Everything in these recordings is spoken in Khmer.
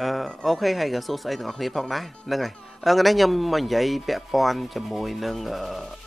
អឺអូខេហើយក៏សួស្តីទាំងអស់គ្នាផងដែរហ្នឹងហើយអឺថ្ងៃនេះខ្ញុំមកនិយាយពាក់ព័ន្ធជាមួយនឹង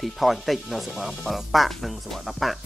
ទីផបន្តិចនៅសម្រាប់7ប៉ាក់និងសម្រាប់10ប៉ាក់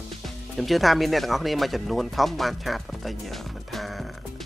ខ្ញុំជឿថាមានអ្នកទាំងអស់គ្នាមួយចំនួនធំបានឆាតទៅទិញមិនថា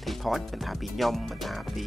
ទីផមិនថាពីខ្ញុំមិនថាពី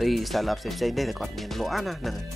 reseller ផ្សេងៗទេតែគាត់មានលក់ណាហ្នឹងហើយ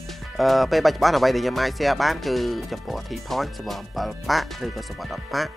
អឺពេលបច្ចុប្បន្នអ្វីដែលខ្ញុំអាច share បានគឺចំពោះ T point សម្រាប់7ប៉ាក់ឬក៏សម្រាប់10ប៉ាក់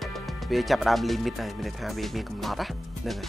វាចាប់ដើម limit ហើយមានន័យថាវាមានកំណត់ណាហ្នឹងហើយ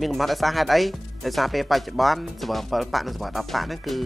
មានកំណត់ដោយសារហេតុអី ដោយសារពេលបច្ចុប្បន្នសម្រាប់7ប៉ាក់និងសម្រាប់10ប៉ាក់ហ្នឹងគឺ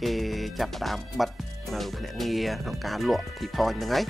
គេចាប់ផ្ដើមបិទនៅភ្នាក់ងារក្នុងការលក់ T point ហ្នឹងហើយ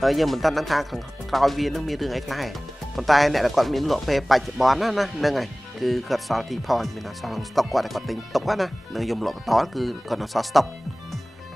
ហើយយើងមិនទាន់ដឹងថាខាងក្រោយវានឹងមានរឿងអីខ្លះទេប៉ុន្តែអ្នកដែលគាត់មានលក់ពេលបច្ចុប្បន្នណាហ្នឹងហើយគឺគាត់សល់ T point មានសល់ក្នុង stock គាត់តែគាត់ទិញទុកណានឹងខ្ញុំលក់បន្តគឺគាត់នៅសល់ stock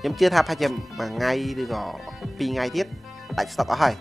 ខ្ញុំជឿថាប្រហែលជាមួយថ្ងៃឬក៏2ថ្ងៃទៀតដាច់ stock អស់ហើយ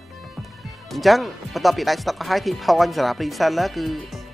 អញ្ចឹងបន្ទាប់ពីដាច់ stock អស់ហើយ T point សម្រាប់ reseller គឺ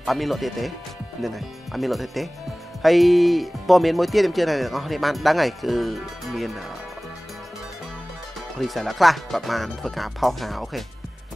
អត់មានលក់ទៀតទេ ហ្នឹងហើយអត់មានលក់ទៀតទេហើយព័ត៌មានមួយទៀតខ្ញុំជឿថាអ្នកនរគ្នាបានដឹងហើយគឺមាន reseller ខ្លះគាត់បានធ្វើការផុសថាអូខេ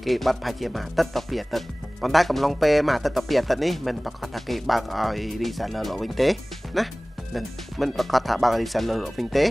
គេបិទប្រហែលជាមួយអាទិត្យទៅពីអាទិត្យប៉ុន្តែកំឡុងពេលមួយអាទិត្យទៅពីអាទិត្យនេះមិនប្រកាសថាគេបើកឲ្យ reseller លក់វិញទេណានឹងមិនប្រកាសថាបើក reseller លក់វិញទេ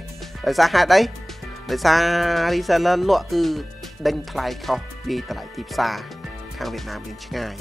ដោយសារហេតុអីដោយសារ reseller លក់គឺដេញថ្លៃខុសពីតម្លៃទីផ្សារខាងវៀតណាមមានឆ្ងាយ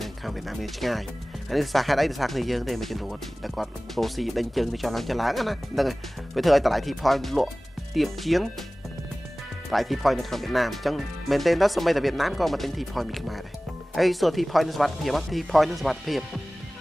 និងខាងវៀតណាមមានឆ្ងាយ ហើយនេះសារហេតុអីដោយសារគ្នាយើងទេមួយចំនួនតែគាត់ប្រូស៊ីដេញជើងទៅចុះឡើងចុះឡើងណាហ្នឹងហើយវាធ្វើឲ្យតម្លៃ T point លក់ទៀបជាងតម្លៃ T point នៅខាងវៀតណាមអញ្ចឹងមែនទេដល់សម័យតែវៀតណាមក៏មកទិញ T point ពីខ្មែរដែរហើយសួរ T point នឹងសុវត្ថិភាពអត់ T point នឹងសុវត្ថិភាព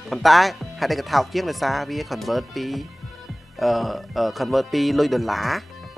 ប៉ុន្តែហេតុអីក៏ថោកជាងដោយសារវា convert ពីអឺ convert ពីលុយដុល្លារ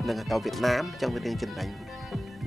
នឹងទៅវៀតណាមអញ្ចឹងវារៀងចំណេញ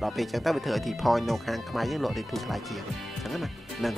ដល់ពេលអញ្ចឹងទៅវាធ្វើឲ្យ T point នៅខាងខ្មែរយើងលក់រៀងធូរថ្លៃជាងអញ្ចឹងណាហ្នឹង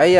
ហើយ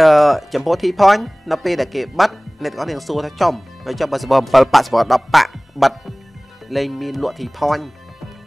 ចំពោះ T point នៅពេលដែលគេបិទអ្នកទាំងអស់នឹងសួរថាចំហើយចុះបើសម្ប7ប៉ាក់សម្ប10ប៉ាក់បិទលែងមានលក់ T point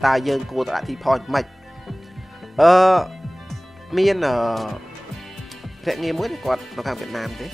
តើយើងគួរទៅដាក់ T point មិនអឺមានអឺភ្នាក់ងារមួយគាត់នៅខាងវៀតណាមទេ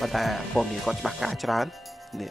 ប៉ុន្តែព័ត៌មានគាត់ច្បាស់ការច្រើននេះ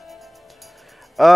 អឺ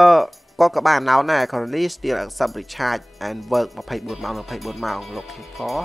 គាត់ក៏បាន announce ដែរ currently still accept recharge and work 24ម៉ោង24ម៉ោង looking for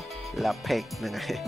la peg ហ្នឹងហើយ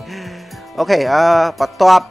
អូខេអឺបន្ទាប់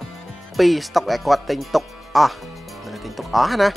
ពី stock ដែលគាត់ទិញទុកអស់នឹងទិញទុកអស់ណា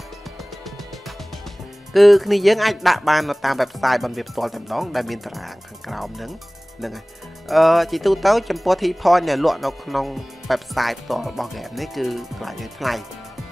គឺគ្នាយើងអាចដាក់បាននៅតាម website បានវាផ្ទាល់តែម្ដងដែលមានតារាងខាងក្រោមហ្នឹងហ្នឹងហើយអឺជាទូទៅចំពោះ T point ដែលលក់នៅក្នុង website ផ្ទាល់របស់ game នេះគឺថ្លៃថ្លៃ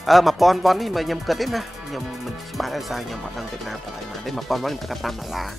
អឺ1000វ៉ុននេះមកខ្ញុំគិតទេណាខ្ញុំមិនច្បាស់ទេសារខ្ញុំអត់ដឹងវៀតណាមតម្លៃប៉ុន្មានទេ1000វ៉ុនខ្ញុំគិតថា5ដុល្លារ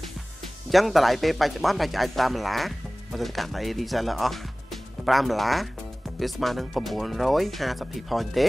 អញ្ចឹងតម្លៃពេលបច្ចុប្បន្នតែអាច5ដុល្លារបើសិនករណី reseller អស់5ដុល្លារវាស្មើនឹង950 P point ទេ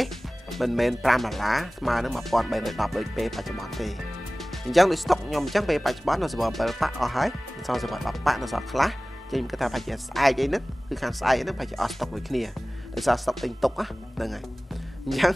មិនមែន5ដុល្លារស្មើនឹង1310ដូចពេលបច្ចុប្បន្នទេអញ្ចឹងដូច stock ខ្ញុំអញ្ចឹងពេលបច្ចុប្បន្ននៅសម្រាប់7ប៉ាក់អស់ហើយសល់សម្រាប់10ប៉ាក់នៅសល់ខ្លះចេញខ្ញុំគិតថាប្រហែលជាស្អែកអីហ្នឹងគឺខាងស្អែកហ្នឹងប្រហែលជាអស់ stock ដូចគ្នាដោយសារ stock ទិញទុកហ្នឹងហើយ អញ្ចឹង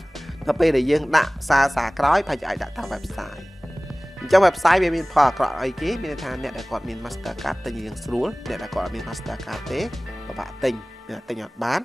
ដល់ពេលដែលយើងដាក់សារសារក្រោយប្រហែលជាអាចដាក់តាម website អញ្ចឹង website វាមានផលអាក្រក់អីគេមានន័យថាអ្នកដែលគាត់មាន Master Card ទិញរឿងស្រួលអ្នកដែលគាត់អត់មាន Master Card ទេពិបាកទិញអ្នកទិញអត់បាន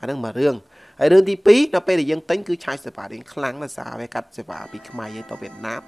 អាហ្នឹងមួយរឿងហើយរឿងទី2ដល់ពេលដែលយើងទិញគឺឆាយសេវារៀងខ្លាំងដោយសារវាកាត់សេវាពីខ្មែរយើងទៅវៀតណាម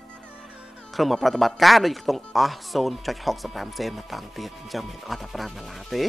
ក្នុងមួយប្រតិបត្តិការដូចខ្ទង់អស់0.65សេនមកតង់ទៀតអញ្ចឹងមិនអស់តែ5ដុល្លារទេ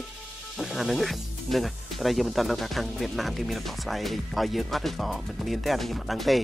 អាហ្នឹងហ្នឹងតែយើងមិនទាន់ដឹងថាខាងវៀតណាមគេមានដំណោះស្រាយឲ្យយើងអត់ឬក៏មិនមានទេអាហ្នឹងខ្ញុំមិនដឹងទេ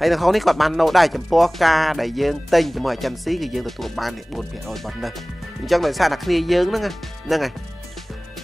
ហើយនៅក្នុងនេះគាត់បានណូដែរចំពោះការដែលយើងទិញជាមួយ agency គឺយើងទទួលបាន4%ប៉ុណ្ណឹងអញ្ចឹងដោយសារតែគ្នាយើងហ្នឹងហ្នឹងហើយ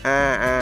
អាអា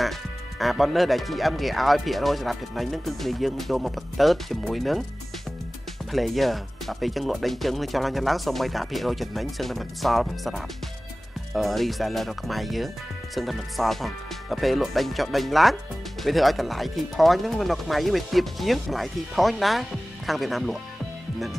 អា bonus ដែល GM គេឲ្យភាគរយសម្រាប់ចំណេញហ្នឹងគឺគ្នាយើងយកមកបន្ទើតជាមួយនឹង player ដល់ពេលអញ្ចឹងលក់ដេញជើងនឹងចុះឡើងចុះឡើងសូម្បីតែភាគរយចំណេញសឹងតែមិនសល់ផងសម្រាប់ reseller នៅខ្មែរយើង សឹងតែមិនសល់ផងដល់ពេលលក់ដេញចុះដេញឡើងវាធ្វើឲ្យតម្លៃ T point ហ្នឹងនៅខ្មែរយើងវាទាបជាងតម្លៃ T point ដែរខាងវៀតណាមលក់ហ្នឹង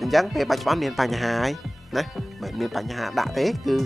អញ្ចឹងពេលបច្ចុប្បន្នមានបញ្ហាហើយណាមិនមានបញ្ហាដាក់ទេគឺ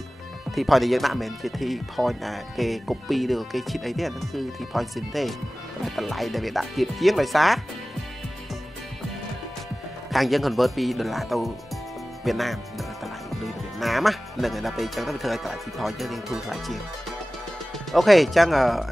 T point ដែលយើងដាក់មិនមែនជា T point ដែលគេ copy ឬគេ cheat អីទេអាហ្នឹងគឺ T point sin ទេតែតម្លៃដែលវាដាក់ទាបជាងដោយសារខាងយើង convert ពីដុល្លារទៅវៀតណាមតម្លៃលុយទៅវៀតណាមហ្នឹងហើយដល់ពេលអញ្ចឹងទៅវាធ្វើឲ្យតម្លៃ T point យើងរៀងធូរថ្លៃជាង អូខេអញ្ចឹង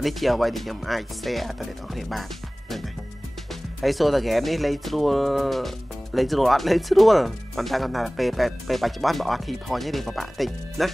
នេះជាអ្វីដែលខ្ញុំអាច share ទៅអ្នកនរគ្នាបានហ្នឹងហើយហើយសូតាហ្គេមនេះលេងស្រួលលេងស្រួលអត់លេងស្រួលប៉ុន្តែគាត់ថាពេលពេលបច្ចុប្បន្នបើអត់ T point ទេរៀងពិបាកតិចណា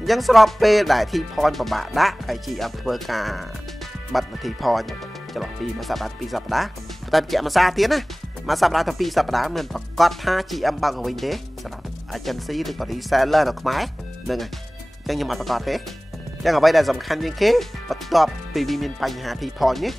អញ្ចឹងស្របពេលដែល T point ពិបាកដាក់ហើយ GM ធ្វើការបិទ T point ចន្លោះពីមួយសប្តាហ៍ពីរសប្តាហ៍តែបញ្ជាក់មួយសារទៀតណាមួយសប្តាហ៍ទៅពីរសប្តាហ៍មិនប្រកាសថា GM បើកមកវិញទេសម្រាប់ agency ឬក៏ reseller នៅខ្មែរហ្នឹងហើយអញ្ចឹងខ្ញុំអត់ប្រកាសទេអញ្ចឹងអ្វីដែលសំខាន់ជាងគេបន្ទាប់ពីវាមានបញ្ហា T point នេះ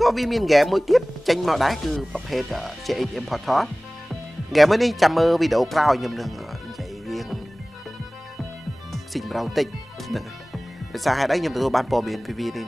ក៏វាមាន game មួយទៀតចេញមកដែរគឺប្រភេទ JHM Portal game នេះចាំមើលវីដេអូក្រោយខ្ញុំនឹងនិយាយរៀងស៊ីចម្រៅតិចហ្នឹងហើយដោយសារហេតុអីខ្ញុំទទួលបានព័ត៌មានពីវានេះ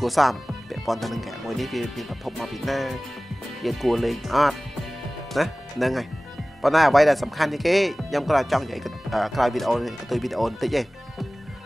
គួរសមពាក់ព័ន្ធទៅនឹង game មួយនេះវាមានប្រភពមកពីណាយើងគួរលេងអត់ណាហ្នឹងហើយប៉ុន្តែអ្វីដែលសំខាន់ជាងគេខ្ញុំគាត់ចង់និយាយក្រោយវីដេអូនេះកន្ទុយវីដេអូបន្តិចឯង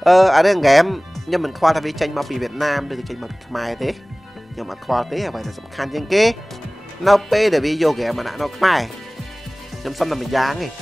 អឺអារឿងហ្គេមខ្ញុំមិនខ្វល់ថាវាចេញមកពីវៀតណាមឬក៏ចេញមកពីខ្មែរទេខ្ញុំអត់ខ្វល់ទេអ្វីដែលសំខាន់ជាងគេនៅពេលដែលវាយកហ្គេមមកដាក់នៅខ្មែរខ្ញុំសុំតែម្យ៉ាងឯង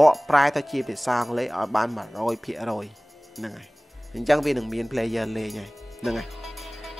បកប្រែទៅជាភាសាអង់គ្លេសឲ្យបាន100%ហ្នឹងហើយអញ្ចឹងវានឹងមាន player លេងហើយហ្នឹងហើយ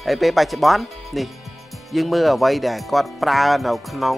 ហើយពេលបច្ចុប្បន្ននេះយើងមើលអ្វីដែលគាត់ប្រើនៅក្នុង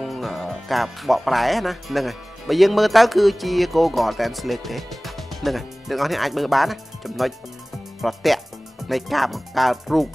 ការបកប្រែណាហ្នឹងហើយបើយើងមើលទៅគឺជា Google Translate ទេ ហ្នឹងហើយអ្នកនរអាចមើលបានណាចំណុចប្រតិកនៃការបង្កើតរូប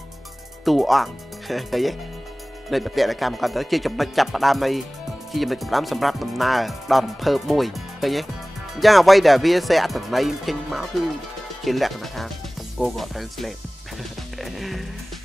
តួអង្គឃើញទេនៃប្រតិនៃការបង្កើតទៅជាចំណុចចាប់ផ្ដើមនៃជាចំណុចចាប់ផ្ដើមសម្រាប់ដំណើរដល់រំភើបមួយឃើញទេអញ្ចឹងអ្វីដែលវាសេអត្តន័យចេញមកគឺជាលក្ខណៈថា Google Translate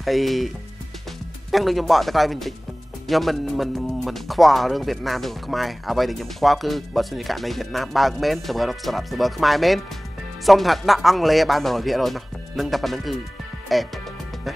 ហើយចឹងដូចខ្ញុំបកទៅក្រោយវិញបន្តិច ខ្ញុំមិនមិនមិនខ្វល់រឿងវៀតណាមឬខ្មែរអ្វីដែលខ្ញុំខ្វល់គឺបើសិនជាករណីវៀតណាមបើកមែន server សម្រាប់ server ខ្មែរមែនសុំថាដាក់អង់គ្លេសបាន100%នោះនឹងតែប៉ុណ្ណឹងគឺអេបណា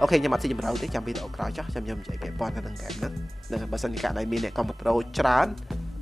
OK ខ្ញុំអត់ស៊ីជម្រៅទេចាំវីដេអូក្រោយចុះចាំខ្ញុំនិយាយពាក់ព័ន្ធទៅនឹងហ្គេមហ្នឹងនឹងបើសិនជាករណីមានអ្នកគាំទ្រច្រើន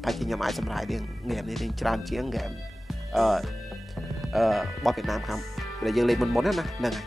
ប្រហែលជាខ្ញុំអាចសម្រាយរឿងហ្គេមនេះច្រើនជាងហ្គេមអឺអឺរបស់វៀតណាមខាងដែលយើងលេងមុនមុនណាហ្នឹងហើយ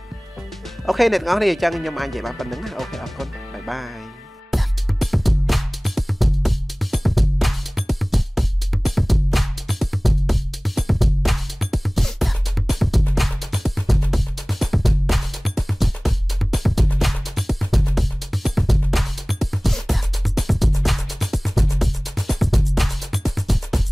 OK អ្នកទាំងអស់នេះអញ្ចឹងខ្ញុំអាចនិយាយបានប៉ុណ្ណឹងណា OK អរគុណ bye bye